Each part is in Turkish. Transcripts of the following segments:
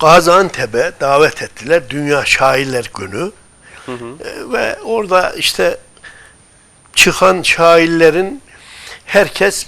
Gaziantep'e davet ettiler. Dünya Şairler Günü. E, ve orada işte çıkan şairlerin herkes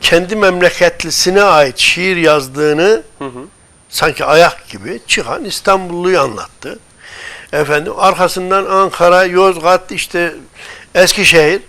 kendi memleketlisine ait şiir yazdığını sanki ayak gibi çıkan İstanbulluyu anlattı. Efendim arkasından Ankara, Yozgat, işte Eskişehir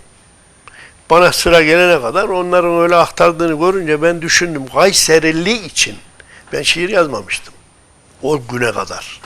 bana sıra gelene kadar onların öyle aktardığını görünce ben düşündüm. Kayserili için ben şiir yazmamıştım. O güne kadar.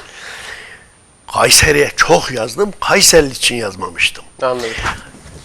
Kayseri'ye çok yazdım. Kayseri için yazmamıştım. Anladım.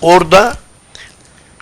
Orada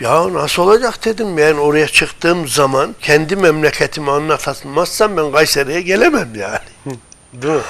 ya nasıl olacak dedim ben oraya çıktığım zaman kendi memleketimi anlatmazsam ben Kayseri'ye gelemem yani. Değil mi?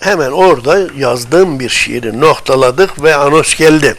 Hemen orada yazdığım bir şiiri noktaladık ve anons geldi.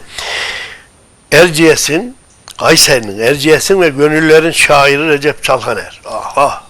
Erciyes'in, Kayseri'nin, Erciyes'in ve gönüllerin şairi Recep Çalhaner. Aha!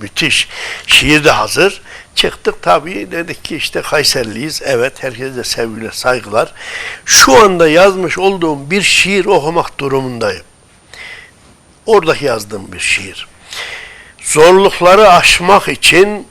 Müthiş. Şiir de hazır. Çıktık tabii dedik ki işte Kayseriliyiz. Evet herkese sevgiler, saygılar. Şu anda yazmış olduğum bir şiir okumak durumundayım. Oradaki yazdığım bir şiir. Zorlukları aşmak için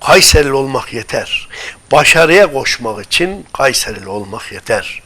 Kayserili olmak yeter. Başarıya koşmak için Kayserili olmak yeter.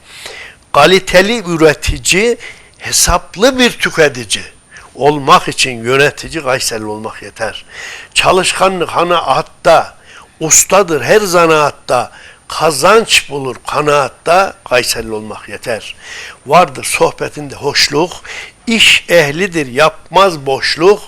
Kaliteli üretici, hesaplı bir tüketici olmak için yönetici Kayserili olmak yeter. Çalışkanlık hatta ustadır her zanaatta, kazanç bulur kanaatta Kayserili olmak yeter. Vardır sohbetinde hoşluk, iş ehlidir yapmaz boşluk,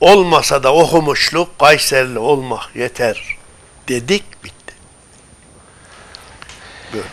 olmasa da okumuşluk Kayserili olmak yeter dedik bitti.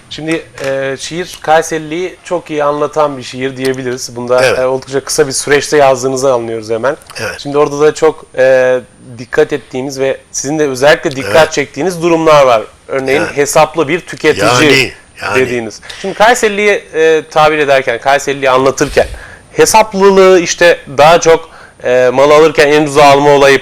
Şimdi e, şiir Kayseriliği çok iyi anlatan bir şiir diyebiliriz. Bunda Evet. e, oldukça kısa bir süreçte yazdığınızı anlıyoruz hemen. Evet. Şimdi orada da çok e, dikkat ettiğimiz ve sizin de özellikle dikkat Evet. çektiğiniz durumlar var. Örneğin Evet. hesaplı bir tüketici Yani, yani. dediğiniz. Şimdi Kayseriliği e, tabir ederken, Kayseriliği anlatırken hesaplılığı işte daha çok e, mal alırken en uzağa alma olayı,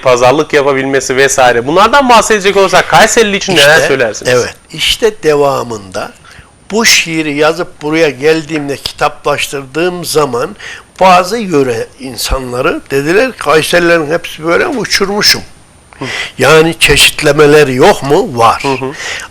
pazarlık yapabilmesi vesaire. Bunlardan bahsedecek olursak Kayserili için neler İşte, söylersiniz? Evet. İşte devamında bu şiiri yazıp buraya geldiğimde kitaplaştırdığım zaman bazı yöre insanları dediler Kayserilerin hepsi böyle uçurmuşum. Yani çeşitlemeleri yok mu? Var.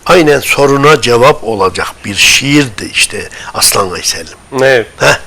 Aynen soruna cevap olacak bir şiirdi işte Aslan Kayserlim. Evet. Heh.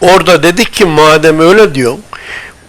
Orada dedik ki madem öyle diyorsun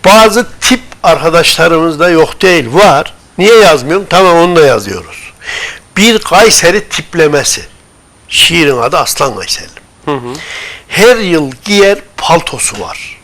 bazı tip arkadaşlarımız da yok değil var. Niye yazmıyorum? Tamam onu da yazıyoruz. Bir Kayseri tiplemesi. Şiirin adı Aslan Kayserli. Her yıl giyer paltosu var.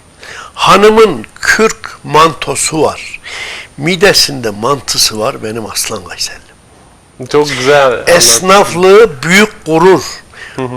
Hanımın kürk mantosu var. Midesinde mantısı var benim Aslan Kayserli. Çok güzel. anlattın. Esnaflığı büyük gurur.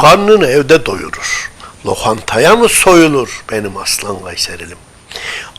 Karnını evde doyurur. Lokantaya mı soyulur benim aslan Kayserilim?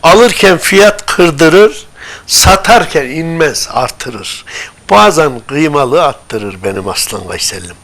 Alırken fiyat kırdırır, satarken inmez artırır. Bazen kıymalı attırır benim aslan Kayserilim.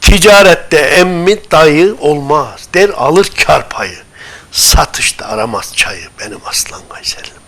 Ticarette emmi dayı olmaz der alır kar payı. Satışta aramaz çayı benim aslan Kayserilim.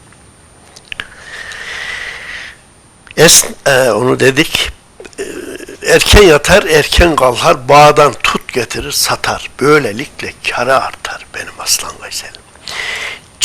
Es, e, onu dedik. E, erken yatar, erken kalkar, bağdan tut getirir, satar. Böylelikle karı artar benim aslan Kayserim.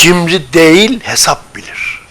Cimri değil, hesap bilir.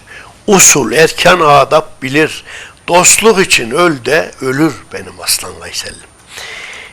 Usul, erken adap bilir. Dostluk için öl de ölür benim aslan Kayserim.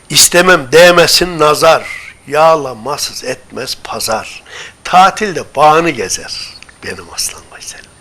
İstemem değmesin nazar, yağlamasız etmez pazar. Tatilde bağını gezer benim aslan Kayserim.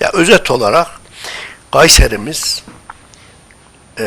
Ya özet olarak Kayserimiz e,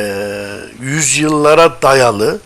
yüzyıllara dayalı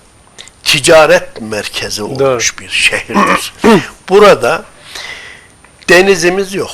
ticaret merkezi olmuş bir şehirdir. Burada denizimiz yok.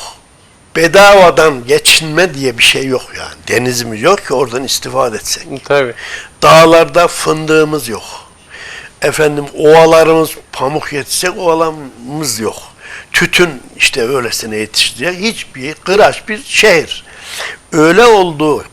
Bedavadan geçinme diye bir şey yok yani. Denizimiz yok ki oradan istifade etsek. Tabii. Dağlarda fındığımız yok. Efendim ovalarımız pamuk yetişecek ovalarımız yok. Tütün işte öylesine yetiştirecek hiçbir kıraç bir şehir. Öyle olduğu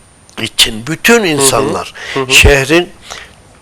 için bütün insanlar şehrin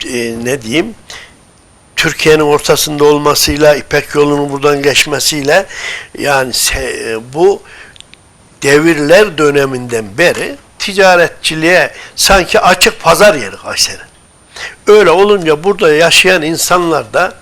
e, ne diyeyim Türkiye'nin ortasında olmasıyla İpek yolunun buradan geçmesiyle yani e, bu devirler döneminden beri ticaretçiliğe sanki açık pazar yeri Kayseri. Öyle olunca burada yaşayan insanlar da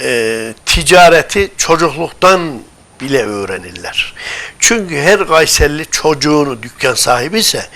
e, ticareti çocukluktan bile öğrenirler. Çünkü her Kayserli çocuğunu dükkan sahibi ise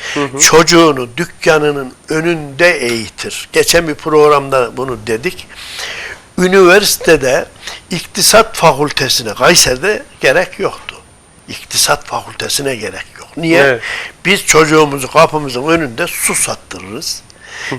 çocuğunu dükkanının önünde eğitir. Geçen bir programda bunu dedik. Üniversitede iktisat fakültesine Kayseri'de gerek yoktu. İktisat fakültesine gerek yok. Niye? Evet. Biz çocuğumuzu kapımızın önünde su sattırırız.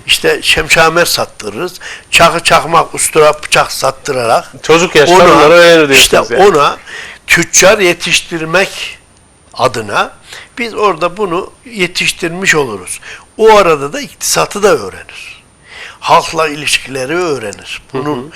İşte şemşamer sattırırız. Çakı çakmak, ustura bıçak sattırarak Çocuk yaşta öğrenir işte yani. ona tüccar yetiştirmek adına biz orada bunu yetiştirmiş oluruz. O arada da iktisatı da öğrenir. Halkla ilişkileri öğrenir. Bunu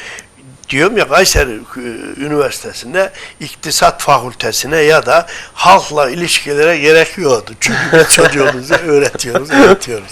diyorum ya Kayseri e, Üniversitesi'nde iktisat fakültesine ya da halkla ilişkilere gerek yoktu. Çünkü biz çocuğumuzu öğretiyoruz, öğretiyoruz.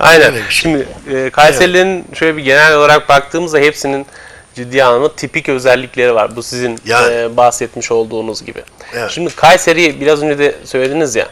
Aynen. Şey. Şimdi e, Kayserilerin şöyle bir genel olarak baktığımızda hepsinin ciddi anlamda tipik özellikleri var. Bu sizin Yani. e, bahsetmiş olduğunuz gibi. Evet. Şimdi Kayseri biraz önce de söylediniz ya.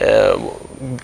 e,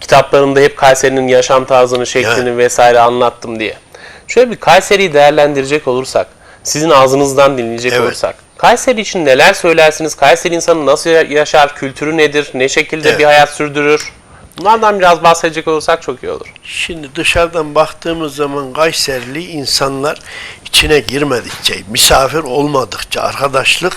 kitaplarımda hep Kayseri'nin yaşam tarzını, şeklini Yani. vesaire anlattım diye. Şöyle bir Kayseri'yi değerlendirecek olursak, sizin ağzınızdan dinleyecek Evet. olursak, Kayseri için neler söylersiniz? Kayseri insanı nasıl yaşar? Kültürü nedir? Ne şekilde Evet. bir hayat sürdürür? Bunlardan biraz bahsedecek olursak çok iyi olur. Şimdi dışarıdan baktığımız zaman Kayserili insanlar içine girmedikçe, misafir olmadıkça, arkadaşlık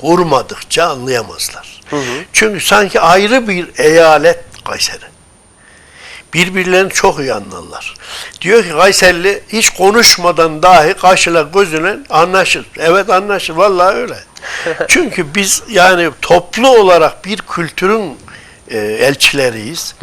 kurmadıkça anlayamazlar. Çünkü sanki ayrı bir eyalet Kayseri. Birbirlerini çok iyi anlarlar. Diyor ki Kayserili hiç konuşmadan dahi karşıla gözüne anlaşır. Evet anlaşır. Vallahi öyle. Çünkü biz yani toplu olarak bir kültürün e, elçileriyiz.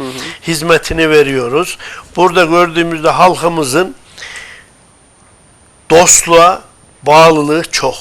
Hizmetini veriyoruz. Burada gördüğümüzde halkımızın dostluğa bağlılığı çok.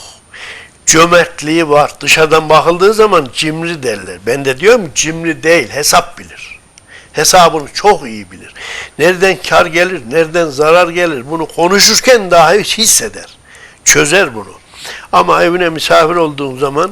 Cömertliği var. Dışarıdan bakıldığı zaman cimri derler. Ben de diyorum cimri değil, hesap bilir. Hesabını çok iyi bilir. Nereden kar gelir, nereden zarar gelir bunu konuşurken dahi hisseder. Çözer bunu. Ama evine misafir olduğun zaman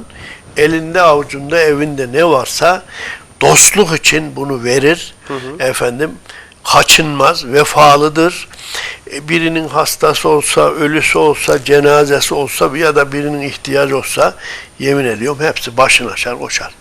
elinde avucunda evinde ne varsa dostluk için bunu verir. Efendim kaçınmaz, vefalıdır. E, Birinin hastası olsa, ölüsü olsa, cenazesi olsa ya da birinin ihtiyacı olsa yemin ediyorum hepsi başını açar koşar.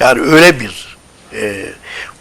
Yani öyle bir e,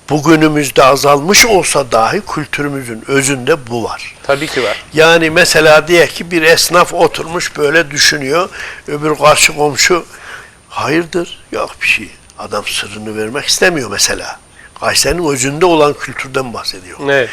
bugünümüzde azalmış olsa dahi kültürümüzün özünde bu var. Tabii ki var. Yani mesela diye ki bir esnaf oturmuş böyle düşünüyor. Öbür karşı komşu hayırdır yok bir şey. Adam sırrını vermek istemiyor mesela. Kayseri'nin özünde olan kültürden bahsediyor. Evet.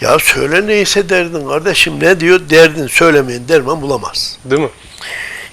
Ya söyle neyse derdin kardeşim ne diyor derdin söylemeyin derman bulamaz. Değil mi?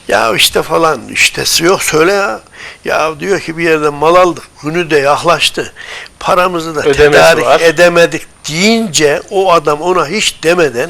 Ya işte falan iştesi yok söyle ya. Ya diyor ki bir yerden mal aldık günü de yaklaştı. Paramızı da Ödemesi tedarik var. edemedik deyince o adam ona hiç demeden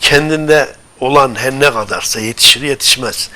kendinde olan her ne kadarsa yetişir yetişmez.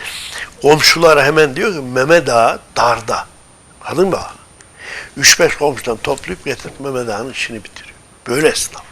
Komşulara hemen diyor ki Mehmet Ağa darda. Anladın mı? 3-5 komşudan toplayıp getirip Mehmet Ağa'nın işini bitiriyor. Böyle esnaf.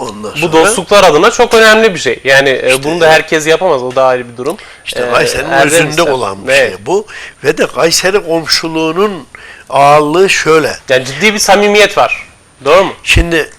Ondan Bu sonra- dostluklar adına çok önemli bir şey. Yani e, bunu da herkes yapamaz. O da ayrı bir durum. İşte Ee, Kayseri'nin özünde ister. olan bir Evet. şey bu. Ve de Kayseri komşuluğunun ağırlığı şöyle. Yani ciddi bir samimiyet var. Doğru mu? Şimdi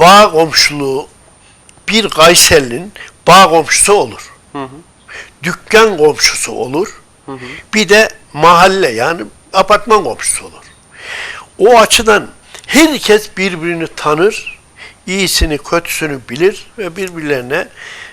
bağ komşuluğu bir Kayserili'nin bağ komşusu olur. Dükkan komşusu olur. Bir de mahalle yani apartman komşusu olur. O açıdan herkes birbirini tanır, iyisini kötüsünü bilir ve birbirlerine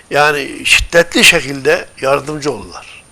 yani şiddetli şekilde yardımcı olurlar.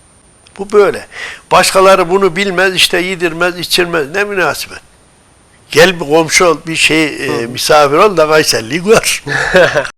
Bu böyle. Başkaları bunu bilmez, işte yedirmez, içirmez. Ne münasebet. Gel bir komşu ol, bir şey e, misafir ol da Kayserli'yi gör.